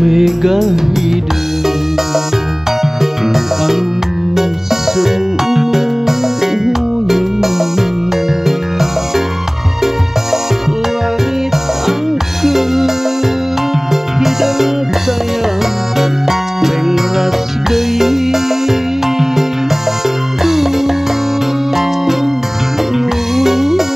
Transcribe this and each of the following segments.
megah hidup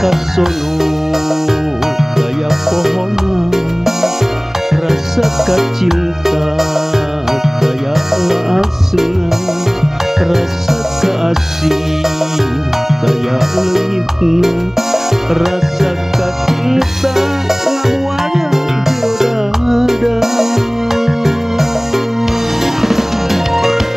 kasono Kayak pohon Rasakan cinta Kayak asna Rasa kasih Kayak langitna Rasakan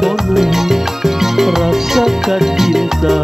honung rasa kacinta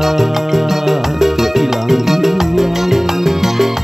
teu ilang-ilang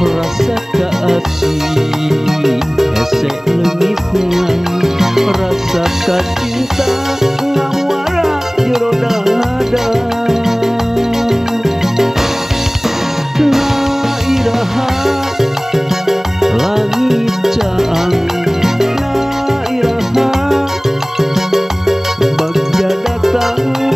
rasa kaasih hese leungit